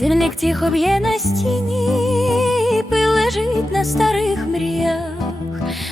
Годинник тихо б'є на стіні, пил лежить на старих мріях.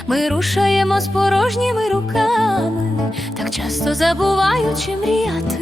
Ми рушаємо з порожніми руками, так часто забуваючи мріяти.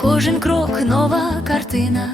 Кожен крок нова картина,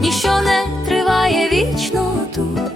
ніщо не триває вічно тут.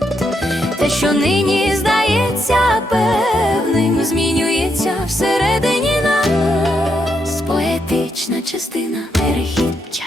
Те, що нині здається певним, змінюється всередині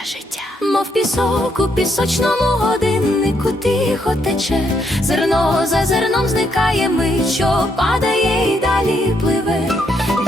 життя. Мов пісок у пісочному годиннику тихо тече, зерно за зерном зникає мить, що падає і далі пливе.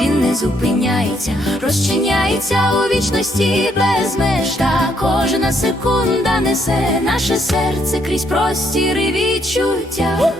Він не зупиняється, розчиняється у вічності без меж. Та кожна секунда несе наше серце крізь простіри відчуття.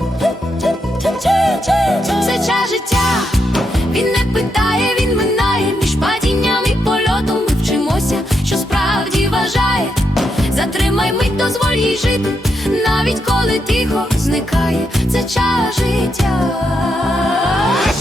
Це час життя, їй жити, навіть коли тихо зникає. Це час життя,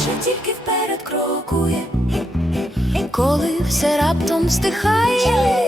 що тільки вперед крокує. Коли все раптом стихає,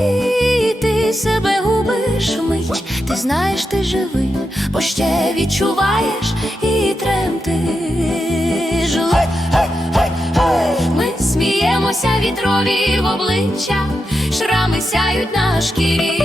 і ти себе губиш мить, ти знаєш, ти живий, бо ще відчуваєш і тремтиш. Ми сміємося вітрові в обличчя, шрами сяють на шкірі.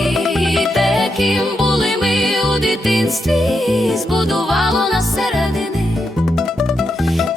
Таким були ми у дитинстві, збудувало нас середини.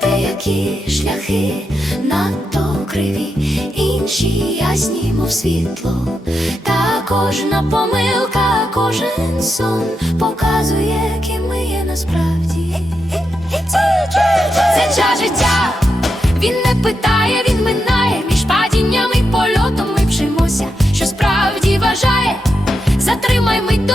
Те, які шляхи надто криві, інші ясні, мов світло, та кожна помилка, кожен сон показує, ким ми є насправді. Це час життя, він не питає,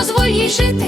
дозволь їй жити,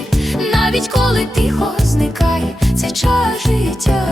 навіть коли тихо зникає це час життя,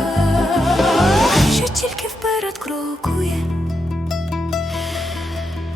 що тільки вперед крокує.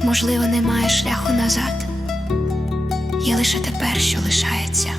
Можливо, немає шляху назад, є лише тепер, що лишається.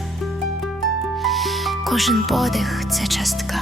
Кожен подих це частка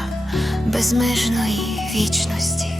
безмежної вічності.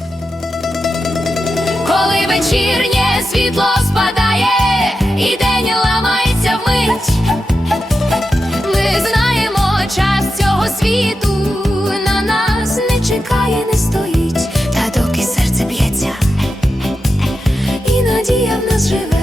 Коли вечірнє світло спадає, і день ламається вмить. Світу на нас не чекає, не стоїть. Та доки серце б'ється, і надія в нас живе.